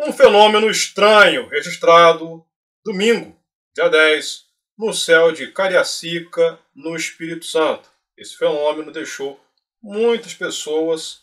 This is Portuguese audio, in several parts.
Um fenômeno estranho registrado domingo, dia 10, no céu de Cariacica, no Espírito Santo. Esse fenômeno deixou muitas pessoas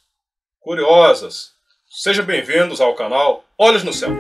curiosas. Sejam bem-vindos ao canal Olhos no Céu.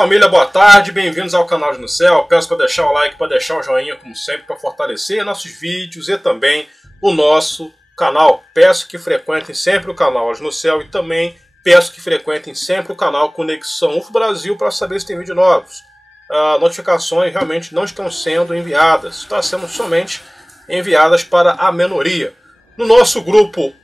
Família, boa tarde, bem-vindos ao canal de No Céu. Peço para deixar o like, para deixar o joinha, como sempre, para fortalecer nossos vídeos e também o nosso canal. Peço que frequentem sempre o canal Olhos no Céu e também peço que frequentem sempre o canal Conexão UFO Brasil para saber se tem vídeos novos. Uh, notificações realmente não estão sendo enviadas, estão sendo somente enviadas para a minoria. No nosso grupo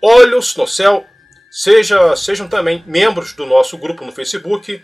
Olhos no Céu, seja, sejam também membros do nosso grupo no Facebook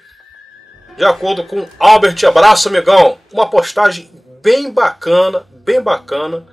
de acordo com Albert Abraço Amigão, uma postagem bem bacana, bem bacana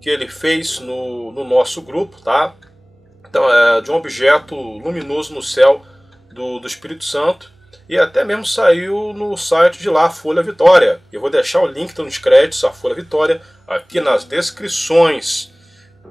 que ele fez no, no nosso grupo, tá? Então, é de um objeto luminoso no céu do, do Espírito Santo e até mesmo saiu no site de lá, Folha Vitória. Eu vou deixar o link nos créditos, a Folha Vitória, aqui nas descrições.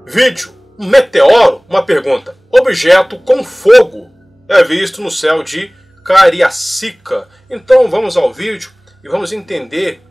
Vídeo, um meteoro, uma pergunta. Objeto com fogo é visto no céu de Cariacica. Então vamos ao vídeo e vamos entender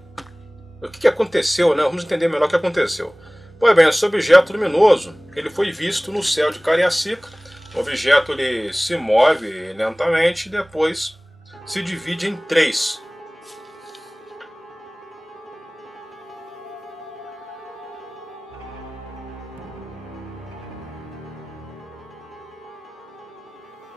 o que, aconteceu, né? Vamos entender melhor o que aconteceu. Pois bem, esse objeto luminoso, ele foi visto no céu de Cariacica. O objeto ele se move lentamente e depois se divide em três.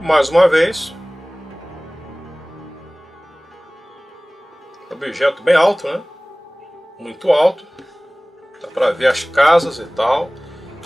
Mais uma vez. Objeto bem alto, né? Muito alto. Dá para ver as casas e tal.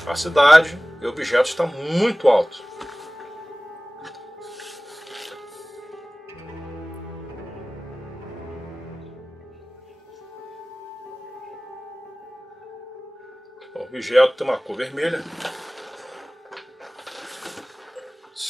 A cidade. E o objeto está muito alto. O objeto tem uma cor vermelha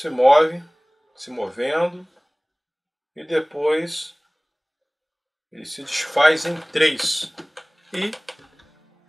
se move, se movendo, e depois ele se desfaz em três. E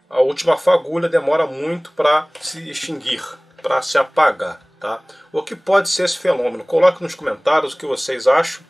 a última fagulha demora muito para se extinguir, para se apagar. Tá? O que pode ser esse fenômeno? Coloque nos comentários o que vocês acham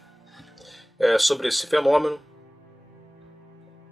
é, sobre esse fenômeno.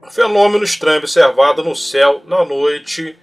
Fenômeno estranho observado no céu na noite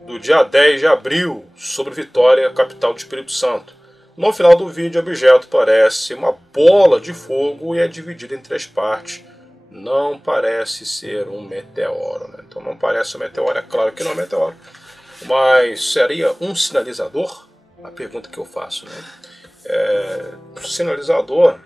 do dia 10 de abril sobre Vitória, capital do Espírito Santo. No final do vídeo, o objeto parece uma bola de fogo e é dividido em três partes. Não parece ser um meteoro. Né? Então não parece um meteoro, é claro que não é um meteoro. Mas seria um sinalizador? A pergunta que eu faço. Né? É, o sinalizador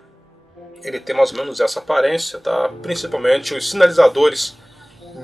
ele tem mais ou menos essa aparência, tá? principalmente os sinalizadores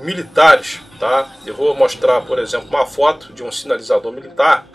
militares. Tá? Eu vou mostrar, por exemplo, uma foto de um sinalizador militar.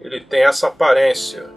Ele tem essa aparência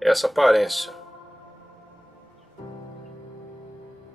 essa aparência.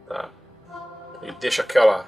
Tá? E deixa aquela,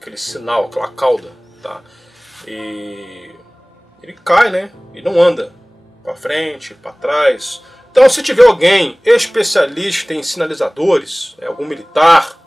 aquele sinal, aquela cauda. Tá? E ele cai, né? E não anda para frente, para trás. Então, se tiver alguém especialista em sinalizadores, é, algum militar,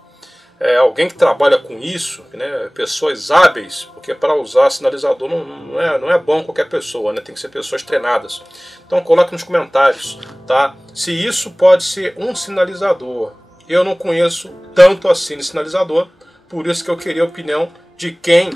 é, alguém que trabalha com isso, né, pessoas hábeis, porque para usar sinalizador não, não, é, não é bom qualquer pessoa, né, tem que ser pessoas treinadas. Então coloque nos comentários tá, se isso pode ser um sinalizador. Eu não conheço tanto assim de sinalizador, por isso que eu queria a opinião de quem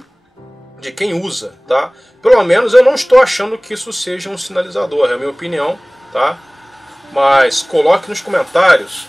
de quem usa, tá? Pelo menos eu não estou achando que isso seja um sinalizador, é a minha opinião, tá? Mas coloque nos comentários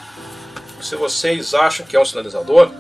se vocês acham que é um sinalizador,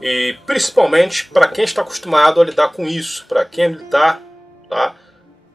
e principalmente para quem está acostumado a lidar com isso, para quem é militar, tá?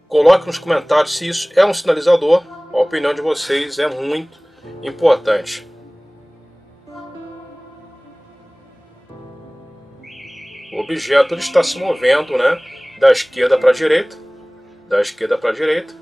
Coloque nos comentários se isso é um sinalizador. A opinião de vocês é muito importante. O objeto está se movendo, né, da esquerda para a direita, da esquerda para a direita.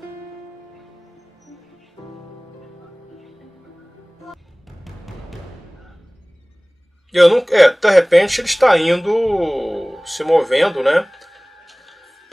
Eu não, é, de repente ele está indo, se movendo, né?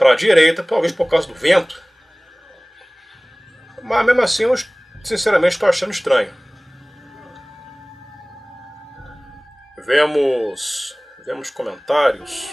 para a direita, talvez por causa do vento. Mas mesmo assim, eu sinceramente estou achando estranho. Vemos, vemos comentários.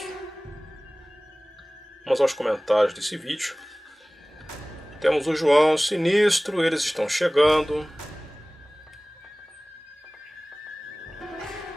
Vamos aos comentários desse vídeo. Temos o João Sinistro, eles estão chegando.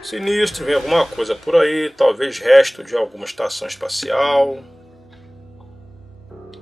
Sinistro, vem alguma coisa por aí, talvez resto de alguma estação espacial.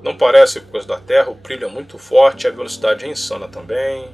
Não parece coisa da Terra, o brilho é muito forte, a velocidade é insana também.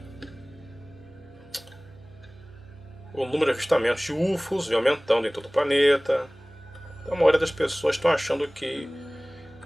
O número de avistamentos de UFOs vem aumentando em todo o planeta. Então, a maioria das pessoas estão achando que,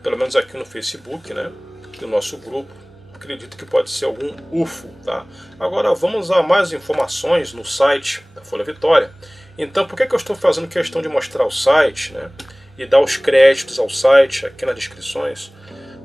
pelo menos aqui no Facebook, né, do nosso grupo, acredito que pode ser algum UFO. Tá? Agora vamos a mais informações no site da Folha Vitória. Então, por que, que eu estou fazendo questão de mostrar o site né, e dar os créditos ao site aqui nas descrições?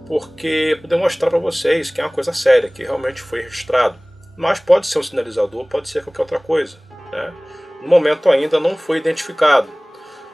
Porque poder mostrar para vocês que é uma coisa séria, que realmente foi registrado. Mas pode ser um sinalizador, pode ser qualquer outra coisa. Né? No momento ainda não foi identificado,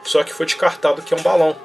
só que foi descartado que é um balão.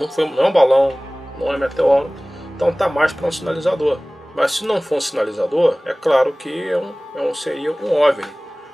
Não, foi, não é um balão, não é meteoro, então tá mais para um sinalizador. Mas se não for um sinalizador, é claro que é um, é um, seria um OVNI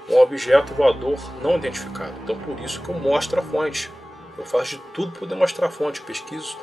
um objeto voador não identificado. Então por isso que eu mostro a fonte. Eu faço de tudo para poder mostrar a fonte, pesquiso,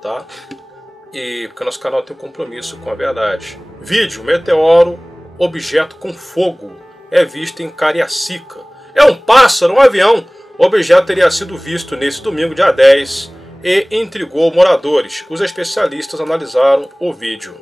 tá? E porque nosso canal tem um compromisso com a verdade. Vídeo: meteoro, objeto com fogo, é visto em Cariacica. É um pássaro, um avião. O objeto teria sido visto nesse domingo, dia 10, e intrigou moradores. Os especialistas analisaram o vídeo.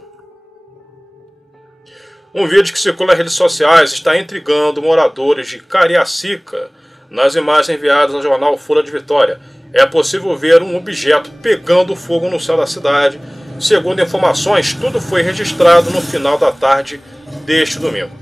Um vídeo que circula nas redes sociais está intrigando moradores de Cariacica. Nas imagens enviadas ao jornal Folha de Vitória, é possível ver um objeto pegando fogo no céu da cidade. Segundo informações, tudo foi registrado no final da tarde deste domingo.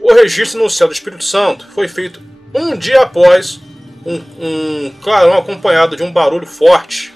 O registro no céu do Espírito Santo foi feito um dia após um, clarão acompanhado de um barulho forte.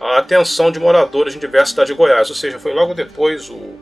A atenção de moradores em diversas cidades de Goiás, ou seja, foi logo depois o,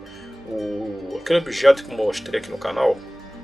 o, aquele objeto que mostrei aqui no canal,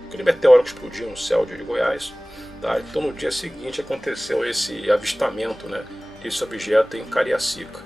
aquele meteoro que explodiu no céu de Goiás. Tá? Então no dia seguinte aconteceu esse avistamento né, desse objeto em Cariacica.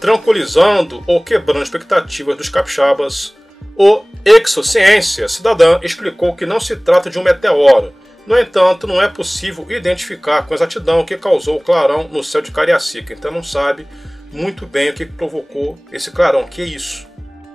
Tranquilizando ou quebrando expectativas dos capixabas, o Exociência Cidadã explicou que não se trata de um meteoro. No entanto, não é possível identificar com exatidão o que causou o clarão no céu de Cariacica. Então não sabe muito bem o que provocou esse clarão. Que é isso?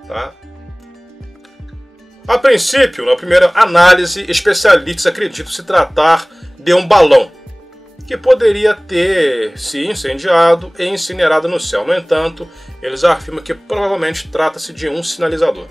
Tá? A princípio, na primeira análise, especialistas acreditam se tratar de um balão que poderia ter se incendiado e incinerado no céu. No entanto, eles afirmam que provavelmente trata-se de um sinalizador.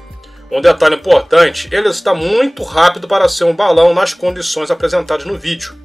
Um detalhe importante, ele está muito rápido para ser um balão nas condições apresentadas no vídeo,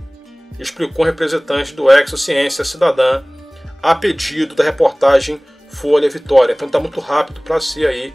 explicou um representante do Exo Ciência Cidadã a pedido da reportagem Folha Vitória. Então está muito rápido para ser aí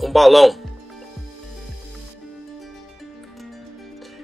um balão.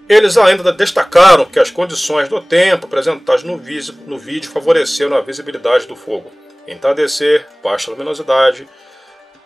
Eles ainda destacaram que as condições do tempo apresentadas no, vídeo favoreceram a visibilidade do fogo. Entardecer, baixa luminosidade,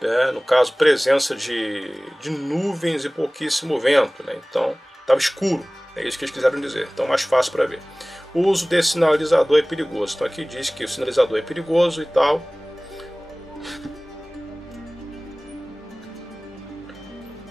né, no caso, presença de, de nuvens e pouquíssimo vento. Né, então, estava escuro, é isso que eles quiseram dizer, então mais fácil para ver. O uso desse sinalizador é perigoso. Então aqui diz que o sinalizador é perigoso e tal.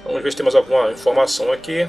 Vamos ver se temos alguma informação aqui.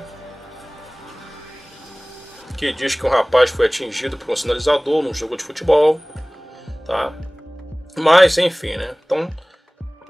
Que diz que um rapaz foi atingido por um sinalizador num jogo de futebol. Tá? Mas, enfim, né? Então,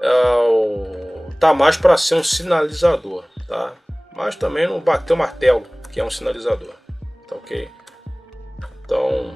é, tá mais para ser um sinalizador, tá? Mas também não bateu martelo, que é um sinalizador, tá ok? Então,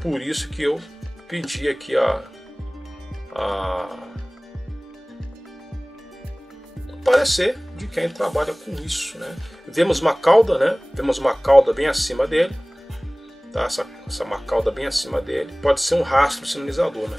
por isso que eu pedi aqui a, a parecer de quem trabalha com isso, né? Vemos uma cauda, né? Vemos uma cauda bem acima dele, tá? Essa, essa uma cauda bem acima dele. Pode ser um rastro sinalizador, né?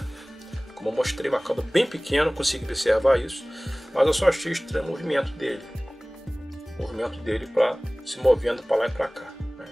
Como eu mostrei, uma cauda bem pequena, consegui observar isso, mas eu só achei estranho o movimento dele. O movimento dele para se movendo para lá e para cá. Né?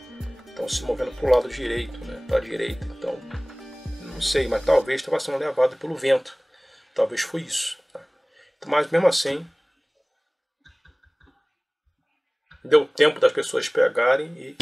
Então se movendo para o lado direito, né? para a direita. Então, não sei, mas talvez estava sendo levado pelo vento. Talvez foi isso. Tá? Mas mesmo assim, deu tempo das pessoas pegarem e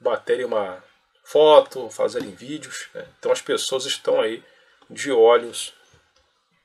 baterem uma foto, fazerem vídeos. Né? Então as pessoas estão aí de olhos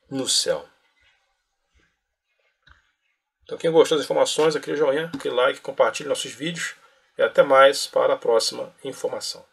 no céu. Então quem gostou das informações, aquele joinha, aquele like, compartilhe nossos vídeos e até mais para a próxima informação.